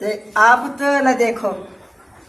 ਤੇ ਆ ਪੁੱਤ ਲੈ ਦੇਖੋ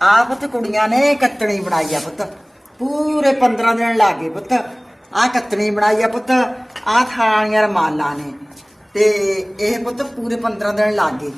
ਆ ਪੁੱਤ ਕੁੜੀਆਂ ਨੇ ਕੱਤਣੀ ਬਣਾਈ ਆ ਪੁੱਤ। ਪੂਰੇ 15 ਦਿਨ ਲੱਗੇ ਪੁੱਤ। ਆ ਕੱਤਣੀ ਬਣਾਈ ਆ ਪੁੱਤ ਆ ਥਾਲੀਆਂ ਰਮਾਲਾਂ ਨੇ। ਤੇ ਇਹ ਪੁੱਤ ਪੂਰੇ 15 ਦਿਨ ਲੱਗੇ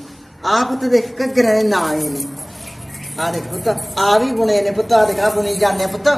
ਆ ਪੁੱਤ ਦੇਖ ਘੱਗਰੇ ਦੇ ਨਾਲੇ ਨੇ। ਆ ਦੇਖ ਪੁੱਤ ਆ ਵੀ ਬੁਣੇ ਨੇ ਪੁੱਤ ਆ ਦੇਖ ਆ ਬੁਣੀ ਜਾਂਦੇ ਪੁੱਤ।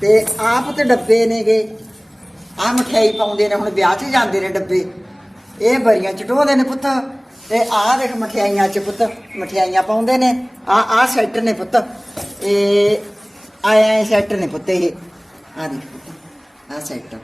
ਤੇ ਆ ਪੁੱਤ ਡੱਬੇ ਨੇਗੇ। ਆ ਮਠਿਆਈ ਪਾਉਂਦੇ ਨੇ, ਹੁਣ ਵਿਆਹ 'ਚ ਜਾਂਦੇ ਨੇ ਡੱਬੇ। ਇਹ ਬਰੀਆਂ ਚਟੋਦੇ ਨੇ ਪੁੱਤ। ਤੇ ਆਹ ਦੇਖ ਮਠਿਆਈਆਂ 'ਚ ਪੁੱਤ, ਮਠਿਆਈਆਂ ਪਾਉਂਦੇ ਨੇ। ਆ ਆ ਸੈੱਟ ਨੇ ਪੁੱਤ। ਇਹ ਆਏ ਆਏ ਨੇ ਪੁੱਤ ਇਹ। ਆ ਦੇਖ ਪੁੱਤ ਆ ਸੈੱਟ।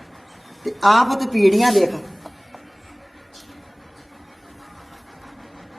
ਤੇ ਆ ਪੁੱਤ ਪੀੜੀਆਂ ਦੇਖ।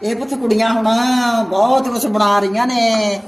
ਇਹ ਪੁੱਤ ਕੁੜੀਆਂ ਹੁਣ ਬਹੁਤ ਕੁਝ ਬਣਾ ਰਹੀਆਂ ਨੇ।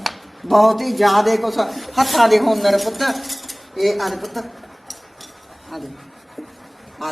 ਬਹੁਤ ਹੀ ਜ਼ਿਆਦੇ ਕੁਝ ਹੱਥਾਂ ਦੇ ਹੁਨਰ ਪੁੱਤ। ਇਹ ਆ ਪੁੱਤ ਆ ਦੇ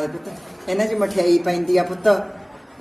ਦੇ ਪੁੱਤ, ਇਹਨਾਂ 'ਚ ਮਠਿਆਈ ਪੈਂਦੀ ਆ ਪੁੱਤ।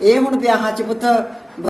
ਇਹ ਹੁਣ ਵਿਆਹਾਂ 'ਚ ਪੁੱਤ